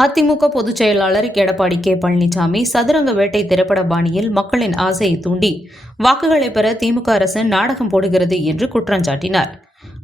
அதிமுக பொதுச் செயலாளர் எடப்பாடி கே. பழனிசாமி சதுரங்க வேட்டை திரைப்பட பாணியில் மக்களின் ஆசையை தூண்டி வாக்குகளை பெற திமுக அரசு நாடகம் போடுகிறது என்று குற்றம் சாட்டினார்.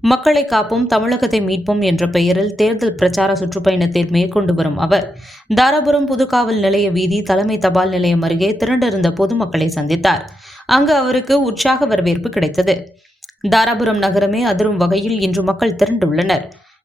மக்களை காப்போம் தமிழகத்தை மீட்போம் என்ற பெயரில் தேர்தல் பிரச்சார சுற்றுப்பயணத்தை மேற்கொண்டு வரும் அவர் தாராபுரம் புதுக்காவல் நிலைய வீதி தலைமை தபால் நிலையம் அருகே திரண்டிருந்த பொதுமக்களை சந்தித்தார். அங்கு அவருக்கு உற்சாக வரவேற்பு கிடைத்தது. தாராபுரம் நகரமே அதிரும் வகையில் இன்று மக்கள் திரண்டுள்ளனர்.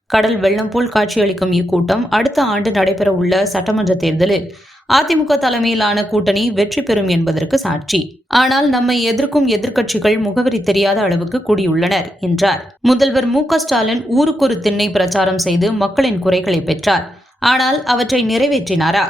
கடல் வெள்ளம் போல் காட்சியளிக்கும் இக்கூட்டம் அடுத்த ஆண்டு நடைபெறவுள்ள சட்டமன்ற தேர்தலில் அதிமுக தலைமையிலான கூட்டணி வெற்றி பெறும் என்பதற்கு சாட்சி. ஆனால் நம்மை எதிர்க்கும் எதிர்க்கட்சிகள் முகவரி தெரியாத அளவுக்கு கூடியுள்ளனர் என்றார். முதல்வர் மு க ஸ்டாலின் ஊருக்கொரு திண்ணை பிரச்சாரம் செய்து மக்களின் குறைகளை பெற்றார். ஆனால் அவற்றை நிறைவேற்றினாரா?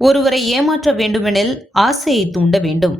ஒருவரை ஏமாற்ற வேண்டுமெனில் ஆசையை தூண்ட வேண்டும்.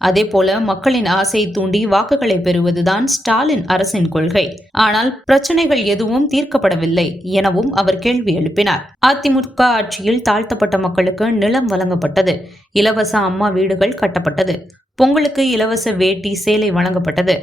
அதேபோல மக்களின் ஆசையை தூண்டி வாக்குகளை பெறுவதுதான் ஸ்டாலின் அரசின் கொள்கை. ஆனால் பிரச்சனைகள் எதுவும் தீர்க்கப்படவில்லை எனவும் அவர் கேள்வி எழுப்பினார். அதிமுக ஆட்சியில் தாழ்த்தப்பட்ட மக்களுக்கு நிலம் வழங்கப்பட்டது. இலவச அம்மா வீடுகள் கட்டப்பட்டது. பொங்கலுக்கு இலவச வேட்டி சேலை வழங்கப்பட்டது.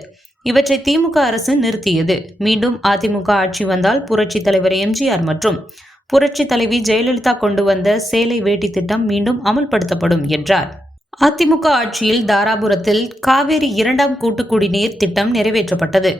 இவற்றை திமுக அரசு நிறுத்தியது. மீண்டும் அதிமுக ஆட்சி வந்தால் புரட்சி தலைவர் எம்ஜிஆர் மற்றும் புரட்சி தலைவி ஜெயலலிதா கொண்டு வந்த சேலை வேட்டி திட்டம் மீண்டும் அமல்படுத்தப்படும் என்றார். அதிமுக ஆட்சியில் தாராபுரத்தில் காவேரி இரண்டாம் கூட்டு குடிநீர் திட்டம் நிறைவேற்றப்பட்டது.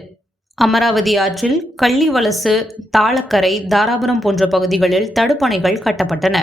அமராவதி ஆற்றில் கள்ளிவலசு தாளக்கரை தாராபுரம் போன்ற பகுதிகளில் தடுப்பணைகள் கட்டப்பட்டன.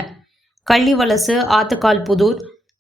கள்ளிவலசு ஆத்துக்கால் புதூர்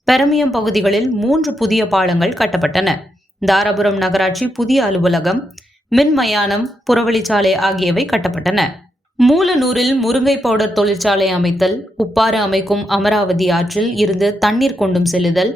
பெரமியம் பகுதிகளில் மூன்று புதிய பாலங்கள் கட்டப்பட்டன. தாராபுரம் நகராட்சி புதிய அலுவலகம் மின் மயானம் புறவழிச்சாலை ஆகியவை கட்டப்பட்டன. மூலனூரில் முருங்கை பவுடர் தொழிற்சாலை அமைத்தல் உப்பாறு அமைக்கும் அமராவதி ஆற்றில் இருந்து தண்ணீர் கொண்டும் செல்லுதல்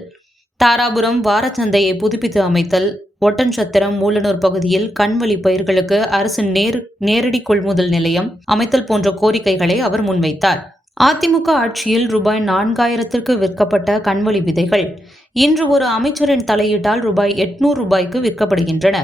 தாராபுரம் வாரச்சந்தையை புதுப்பித்து அமைத்தல் ஒட்டன்சத்திரம் மூலனூர் பகுதியில் கண்வழி பயிர்களுக்கு அரசு நேர் நேரடி கொள்முதல் நிலையம் அமைத்தல் போன்ற கோரிக்கைகளை அவர் முன்வைத்தார். அதிமுக ஆட்சியில் ரூபாய் நான்காயிரத்திற்கு விற்கப்பட்ட கண்வழி விதைகள். இன்று ஒரு அமைச்சரின் தலையீட்டால் ரூபாய் எட்நூறு ரூபாய்க்கு விற்கப்படுகின்றன.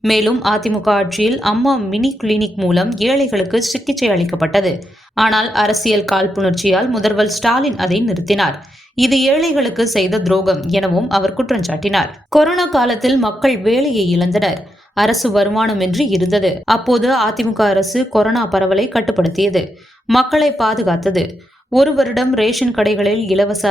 மேலும் அதிமுக ஆட்சியில் அம்மா மினி கிளினிக் மூலம் ஏழைகளுக்கு சிகிச்சை அளிக்கப்பட்டது. ஆனால் அரசியல் காழ்ப்புணர்ச்சியால் முதல்வர் ஸ்டாலின் அதை நிறுத்தினார். இது ஏழைகளுக்கு செய்த துரோகம் எனவும் அவர் குற்றம் சாட்டினார். கொரோனா காலத்தில் மக்கள் வேலையை இழந்தனர். அரசு வருமானமின்றி இருந்தது. அப்போது அதிமுக அரசு கொரோனா பரவலை கட்டுப்படுத்தியது. மக்களை பாதுகாத்தது. ஒரு வருடம் ரேஷன் கடைகளில் இலவச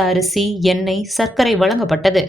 அரிசி எண்ணெய் சர்க்கரை வழங்கப்பட்டது.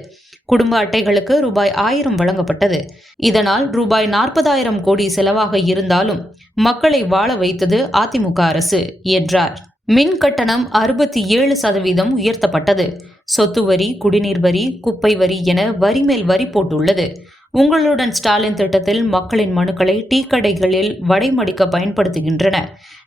குடும்ப அட்டைகளுக்கு ரூபாய் ஆயிரம் வழங்கப்பட்டது. இதனால் ரூபாய் நாற்பதாயிரம் கோடி செலவாக இருந்தாலும் மக்களை வாழ வைத்தது அதிமுக அரசு என்றார். மின் கட்டணம் அறுபத்தி ஏழு சதவீதம் உயர்த்தப்பட்டது. சொத்து வரி குடிநீர் வரி குப்பை வரி என வரி மேல் வரி போட்டுள்ளது. உங்களுடன் ஸ்டாலின் திட்டத்தில் மக்களின் மனுக்களை டீ கடைகளில் வடைமடிக்க பயன்படுத்துகின்றன.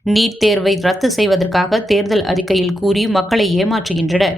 நீட் தேர்வை ரத்து செய்வதற்காக தேர்தல் அறிக்கையில் கூறி மக்களை ஏமாற்றுகின்றனர்.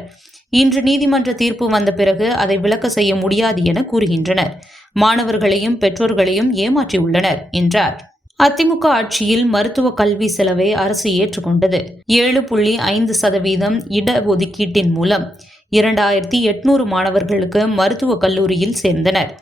இன்று நீதிமன்ற தீர்ப்பு வந்த பிறகு அதை விளக்க செய்ய முடியாது என கூறுகின்றனர். மாணவர்களையும் பெற்றோர்களையும் ஏமாற்றியுள்ளனர் என்றார். அதிமுக ஆட்சியில் மருத்துவ கல்வி செலவை அரசு ஏற்றுக்கொண்டது. ஏழு புள்ளி ஐந்து சதவீதம் இடஒதுக்கீட்டின் மூலம் இரண்டாயிரத்தி எட்நூறு மாணவர்களுக்கு மருத்துவக் கல்லூரியில் சேர்ந்தனர்.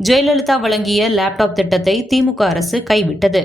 ஜெயலலிதா வழங்கிய லேப்டாப் திட்டத்தை திமுக அரசு கைவிட்டது.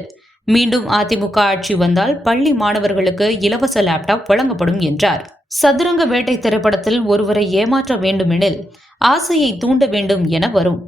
மீண்டும் அதிமுக ஆட்சி வந்தால் பள்ளி மாணவர்களுக்கு இலவச லேப்டாப் வழங்கப்படும் என்றார். சதுரங்க வேட்டை திரைப்படத்தில் ஒருவரை ஏமாற்ற வேண்டுமெனில் ஆசையை தூண்ட வேண்டும் என வரும்.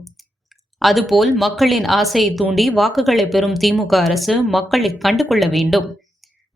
அதுபோல் மக்களின் ஆசையை தூண்டி வாக்குகளை பெறும் திமுக அரசு மக்களை கண்டுகொள்ள வேண்டும்.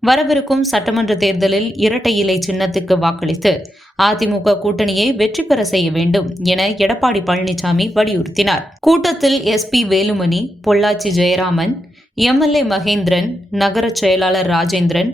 வரவிருக்கும் சட்டமன்ற தேர்தலில் இரட்டை இலை சின்னத்துக்கு வாக்களித்து அதிமுக கூட்டணியை வெற்றி பெற செய்ய வேண்டும் என எடப்பாடி பழனிசாமி வலியுறுத்தினார். கூட்டத்தில் எஸ்பி வேலுமணி பொள்ளாச்சி ஜெயராமன் எம்எல்ஏ மகேந்திரன் நகர செயலாளர் ராஜேந்திரன்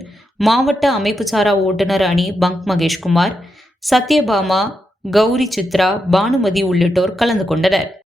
மாவட்ட அமைப்புசாரா ஓட்டுநர் அணி பங்க் மகேஷ்குமார் சத்யபாமா கௌரி சித்ரா பானுமதி உள்ளிட்டோர் கலந்து கொண்டனர்.